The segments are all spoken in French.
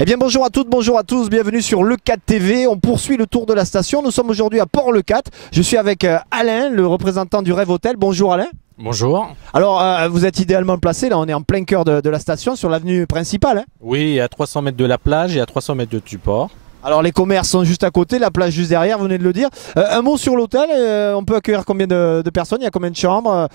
Eh bien bonjour à toutes, bonjour à tous, bienvenue sur Le 4 TV. On poursuit le tour de la station. Nous sommes aujourd'hui à Port-le 4. Je suis avec euh, Alain, le représentant du Rêve Hôtel. Bonjour Alain. Bonjour. Alors euh, vous êtes idéalement placé, là on est en plein cœur de, de la station, sur l'avenue principale. hein. Oui, à 300 mètres de la plage et à 300 mètres de- du port. Alors les commerces sont juste à côté, la plage juste derrière, vous venez de le dire. Euh, un mot sur l'hôtel, euh, on peut accueillir combien de, de personnes Il y a combien de chambres Euh,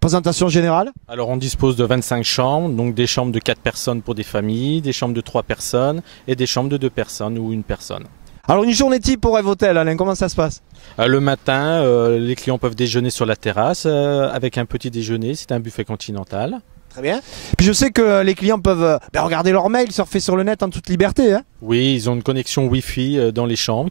Présentation générale Alors on dispose de 25 chambres, donc des chambres de 4 personnes pour des familles, des chambres de 3 personnes et des chambres de 2 personnes ou une personne. Alors une journée type au Rêve Hôtel, Alain, comment ça se passe le matin, les clients peuvent déjeuner sur la terrasse avec un petit déjeuner, c'est un buffet continental. Très bien. Puis je sais que euh, les clients peuvent euh, ben, regarder leur mail, surfer sur le net en toute liberté. hein. Oui, ils ont une connexion Wi-Fi euh, dans les chambres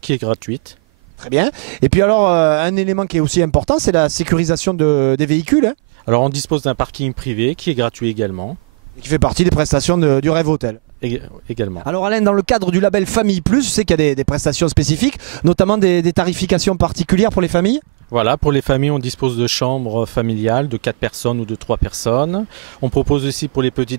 qui est gratuite. Très bien. Et puis alors, un élément qui est aussi important, c'est la sécurisation de- des véhicules, hein, Alors on dispose d'un parking privé qui est gratuit également. qui fait partie des prestations de- du Rêve Hôtel. Ég- également. Alors Alain, dans le cadre du label Famille Plus, je sais qu'il y a des, des prestations spécifiques, notamment des, des tarifications particulières pour les familles? Voilà, pour les familles, on dispose de chambres familiales de 4 personnes ou de 3 personnes. On propose aussi pour les petits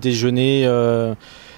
déjeuners euh,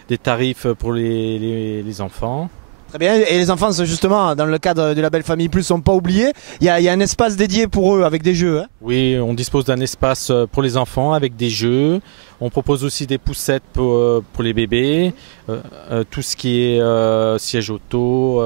des tarifs pour les, les- les enfants. Très bien. Et les enfants, justement, dans le cadre du label Famille Plus, sont pas oubliés. Il y a, il y a un espace dédié pour eux avec des jeux. hein. Oui, on dispose d'un espace euh, pour les enfants avec des jeux. On propose aussi des poussettes pour, euh, pour les bébés, euh, euh, tout ce qui est euh, siège auto.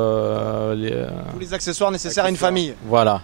les, Tous les accessoires nécessaires à une famille. voilà.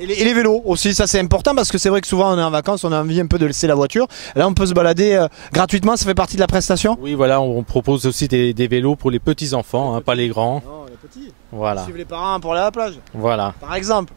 Et les, et les vélos aussi, ça c'est important parce que c'est vrai que souvent on est en vacances, on a envie un peu de laisser la voiture. Là on peut se balader euh, gratuitement, ça fait partie de la prestation? Oui, voilà, on propose aussi des, des vélos pour les petits enfants, hein, pas les grands. Non, les petits. Voilà, Suivre les parents pour aller à la plage, voilà, par exemple.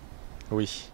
oui.